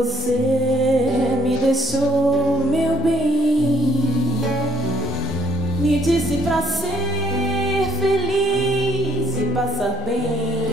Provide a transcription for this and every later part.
você me deixou, meu bem, me disse pra ser feliz e passar bem.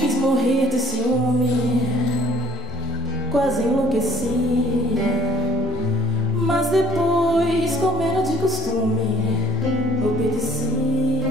Quis morrer de ciúme, quase enlouqueci. Mas depois, como era de costume, obedeci.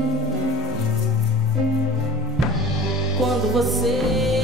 Quando você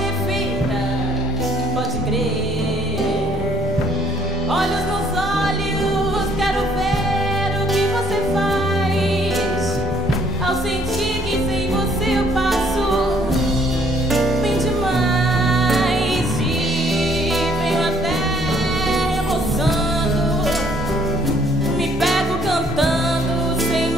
refeita, pode crer.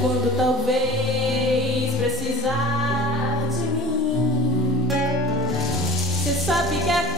Quando talvez precisar de mim. Você sabe que a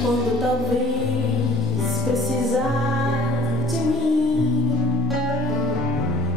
Quando talvez precisar de mim,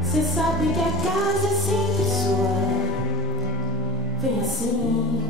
você sabe que a casa é sempre sua. Vem assim.